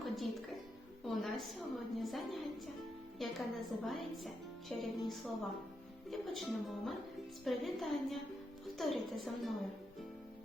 ранку, дітки! У нас сьогодні заняття, яке називається Чарівні слова. І почнемо ми з привітання. Повторюйте за мною.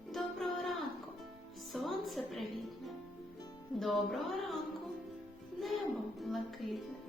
Доброго ранку! Сонце привітне. Доброго ранку! Небо блакитне.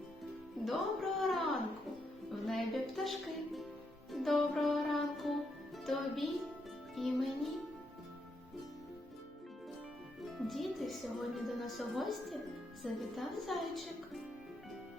Діти, сьогодні до нас у гості завітав зайчик,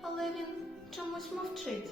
але він чомусь мовчить.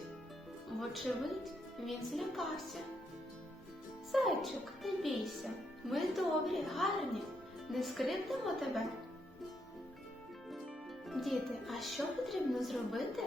Вочевидь, він злякався. Зайчик, не бійся, ми добрі, гарні, не скривдимо тебе. Діти, а що потрібно зробити,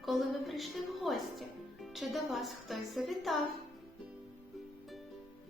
коли ви прийшли в гості? Чи до вас хтось завітав?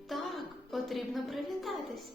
Так, потрібно привітатися.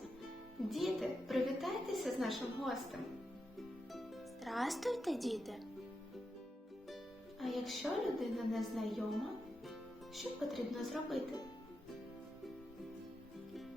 Діти, привітайтеся з нашим гостем. Здрастуйте, діти. А якщо людина незнайома, що потрібно зробити?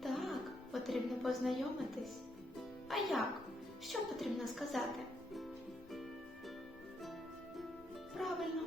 Так, потрібно познайомитись. А як? Що потрібно сказати? Правильно.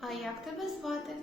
А як тебе звати?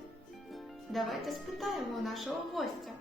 Давайте спитаємо у нашого гостя.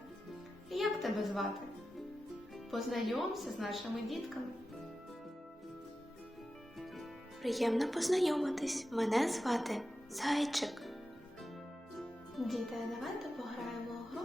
Як тебе звати? Познайомся з нашими дітками. Приємно познайомитись. Мене звати Зайчик. Діти, давайте пограємо у гру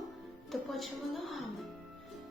топочемо ногами.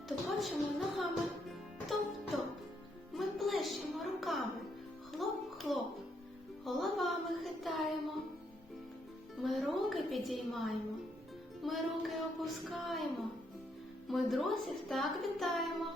Топочемо ногами, топ-топ. Ми плещемо руками, хлоп-хлоп. Головами хитаємо. Ми руки підіймаємо, ми руки опускаємо. Ми друзів так вітаємо.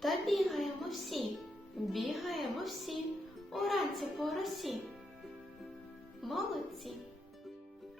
Та бігаємо всі, бігаємо всі, уранці по росі. Молодці!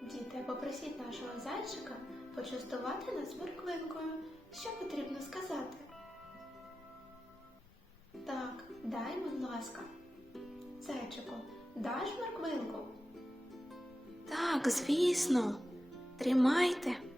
Діти, попросіть нашого зайчика почастувати нас морквинкою. Що потрібно сказати? Так, дай, будь ласка. Зайчику, даш морквинку? Так, звісно. Тримайте.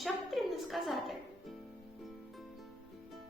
Що потрібно сказати?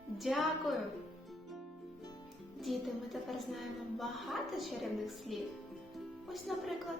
Дякую. Діти, ми тепер знаємо багато чарівних слів. Ось, наприклад,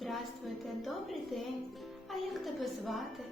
Здравствуйте, добрий день. А як тебе звати?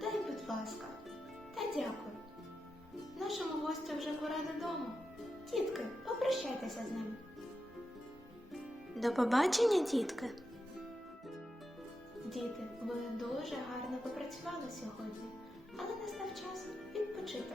Дай, будь ласка. Та дякую. Нашому гостю вже пора додому. Тітки, попрощайтеся з ним. До побачення, дітки. Діти, ви дуже гарно попрацювали сьогодні, але настав час відпочити.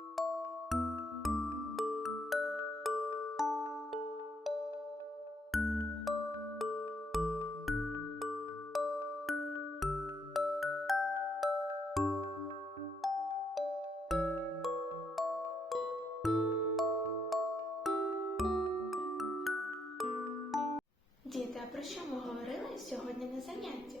Про що ми говорили сьогодні на занятті?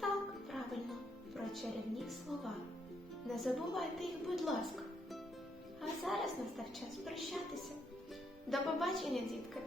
Так, правильно, про чарівні слова. Не забувайте їх, будь ласка. А зараз настав час прощатися. До побачення, дітки!